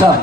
자,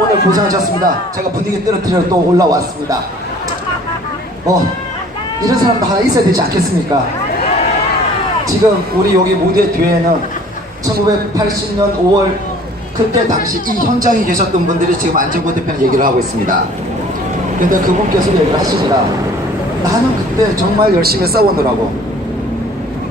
오늘 고생하셨습니다. 제가 분위기 떨어뜨려 또 올라왔습니다. 어, 이런 사람도 하나 있어야 되지 않겠습니까? 지금 우리 여기 무대 뒤에는 1980년 5월 그때 당시 이 현장에 계셨던 분들이 지금 안정권 대표는 얘기를 하고 있습니다. 근데 그분께서 얘기를 하시니라 나는 그때 정말 열심히 싸우느라고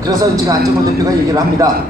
그래서 지금 안정권 대표가 얘기를 합니다.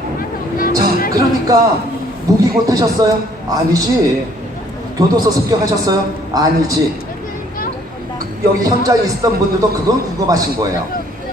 자, 그러니까 무기고 타셨어요? 아니지. 교도소 습격하셨어요? 아니지. 여기 현장에 있었던 분들도 그건 궁금하신 거예요.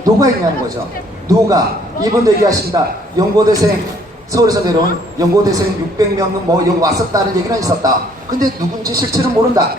누가 있냐는 거죠. 누가? 이분도 얘기하십니다. 연고대생, 서울에서 내려온 연고대생 600명 뭐 여기 왔었다는 얘기는 있었다. 근데 누군지 실체는 모른다.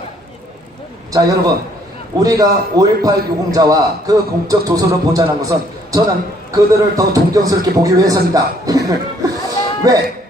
자, 여러분. 우리가 5.18 유공자와 그 공적 조서를 보장한 것은 저는 그들을 더 존경스럽게 보기 위해서입니다. 왜?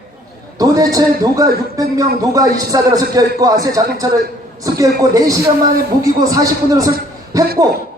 도대체 누가 600명, 누가 24대를 섞여있고 아세 자동차를 섞여있고 4시간 만에 무기고 40분으로 습했고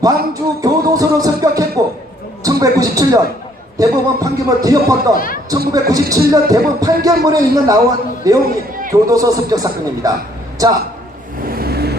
광주 교도소를 습격했고 1997년 대법원 판결을 뒤엎었던 1997년 대법원 판결문에 있는 나온 내용이 교도소 습격 사건입니다. 자,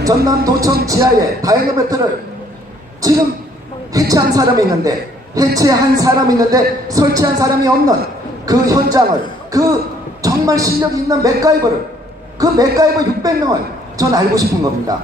전남 도청 지하에 다이너매트를 지금 해체한 사람이 있는데 해체한 사람이 있는데 설치한 사람이 없는 그 현장을 그 정말 실력 있는 맥가이버를 그 맥가이버 600명을 전 알고 싶은 겁니다.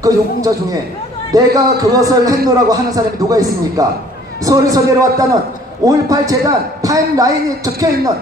그 요공자 중에 내가 그것을 했노라고 하는 사람이 누가 있습니까? 서울에서 내려왔다는 5.18 재단 타임라인에 적혀 있는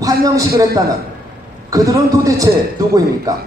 환영식을 했다는 그들은 도대체 누구입니까?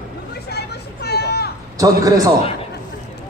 전 그래서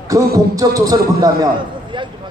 그 공적 조서를 본다면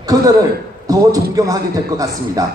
그들을 더 존경하게 될 것 같습니다.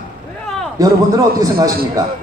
여러분들은 어떻게 생각하십니까?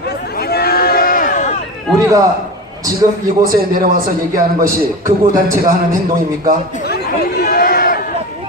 우리가 지금 이곳에 내려와서 얘기하는 것이 극우 단체가 하는 행동입니까?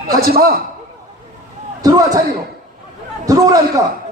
하지 마! 들어와 자리로! 들어오라니까!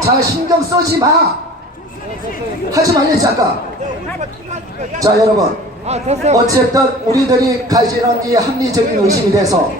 자 신경 쓰지 마! 하지 말랬지 아까 자 여러분 어쨌든 우리들이 가지는 이 합리적인 의심이 돼서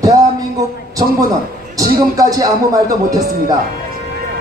대한민국 정부는 지금까지 아무 말도 못했습니다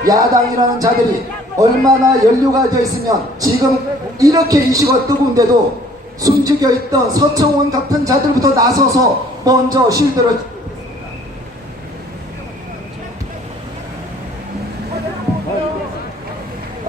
야당이라는 자들이 얼마나 연료가 되어 있으면 지금 이렇게 이슈가 뜨거운데도 숨죽여 있던 서청원 같은 자들부터 나서서 먼저 실드를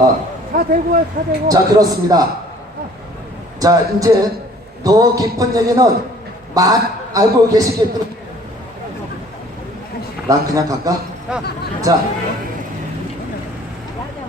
아. 자 그렇습니다. 자 이제 더 깊은 얘기는 막 알고 계시겠든 난 그냥 갈까? 자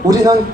우리는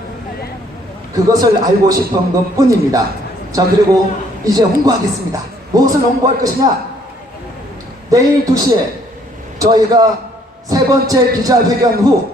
그것을 알고 싶은 것 뿐입니다. 자 그리고 이제 홍보하겠습니다. 무엇을 홍보할 것이냐? 내일 2시에 저희가 세 번째 기자회견 후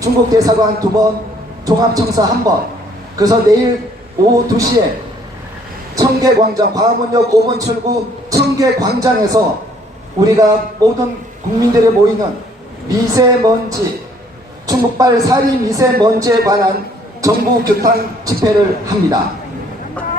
중국 대사관 두 번, 종합청사 한 번. 그래서 내일 오후 2시에 청계광장, 광화문역 5번 출구 청계광장에서 우리가 모든 국민들이 모이는 미세먼지, 중국발 살이 미세먼지에 관한 정부 규탄 집회를 합니다.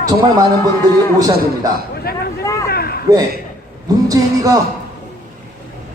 정말 많은 분들이 오셔야 됩니다. 왜? 문재인이가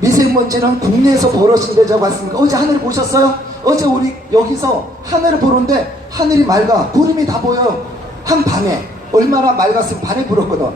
미세먼지는 국내에서 벌어진다고 봤습니까? 어제 하늘 보셨어요? 어제 우리 여기서 하늘을 보는데 하늘이 맑아 구름이 다 보여요 한 밤에 얼마나 맑았으면 밤에 불었거든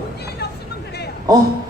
어?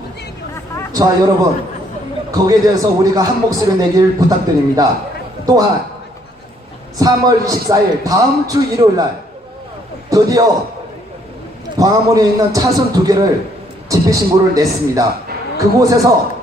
자 여러분 거기에 대해서 우리가 한 목소리 내길 부탁드립니다 또한 3월 24일 다음 주 일요일 날 드디어 광화문에 있는 차선 두 개를 집회 신고를 냈습니다 그곳에서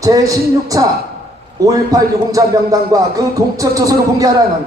제16차 5.18 유공자 명단과 그 공적 조서를 공개하라는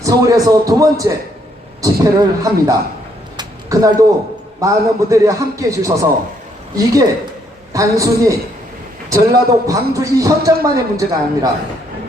서울에서 두 번째 집회를 합니다. 그날도 많은 분들이 함께 해주셔서 이게 단순히 전라도 광주 이 현장만의 문제가 아니라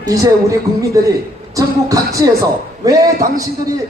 이제 우리 국민들이 전국 각지에서 왜 당신들이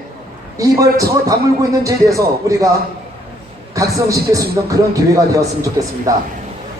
입을 쳐 다물고 있는지에 대해서 우리가 각성시킬 수 있는 그런 기회가 되었으면 좋겠습니다.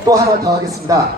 또 하나 더 하겠습니다.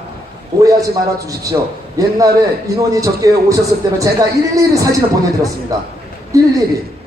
오해하지 말아 주십시오. 옛날에 인원이 적게 오셨을 때는 제가 일일이 사진을 보내드렸습니다. 일일이.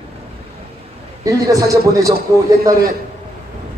일일이 사진 보내줬고 옛날에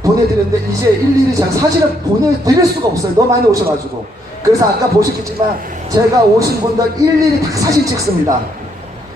보내드렸는데 이제 일일이 제가 사진을 보내드릴 수가 없어요. 너무 많이 오셔가지고. 그래서 아까 보셨겠지만 제가 오신 분들 일일이 다 사진 찍습니다.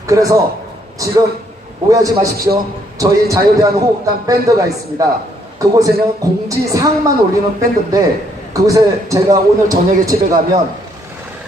그래서 지금 오해하지 마십시오. 저희 자유대한 호흡단 밴드가 있습니다. 그곳에는 공지사항만 올리는 밴드인데 그곳에 제가 오늘 저녁에 집에 가면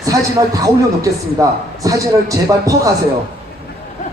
사진을 다 올려놓겠습니다. 사진을 제발 퍼가세요.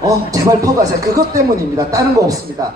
어, 제발 퍼가세요. 그것 때문입니다. 다른 거 없습니다.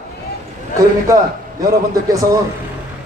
그러니까 여러분들께서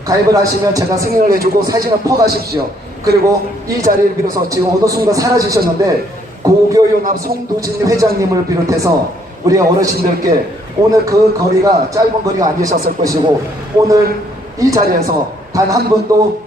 가입을 하시면 제가 승인을 해주고 사진을 퍼가십시오. 그리고 이 자리를 빌어서 지금 어느 순간 사라지셨는데 고교연합 송두진 회장님을 비롯해서 우리 어르신들께 오늘 그 거리가 짧은 거리가 아니셨을 것이고 오늘 이 자리에서 단 한 분도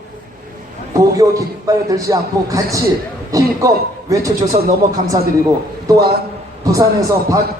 고교 깃발 들지 않고 같이 힘껏 외쳐줘서 너무 감사드리고 또한 부산에서 박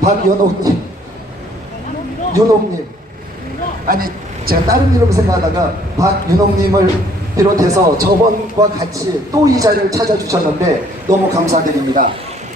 박연옥님 윤옥님 아니 제가 다른 이름 생각하다가 박윤옥님을 비롯해서 저번과 같이 또 이 자리를 찾아주셨는데 너무 감사드립니다.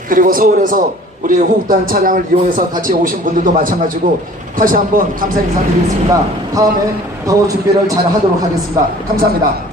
그리고 서울에서 우리 호국단 차량을 이용해서 같이 오신 분들도 마찬가지고 다시 한번 감사 인사드리겠습니다. 다음에 더 준비를 잘 하도록 하겠습니다. 감사합니다.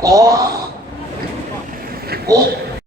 おお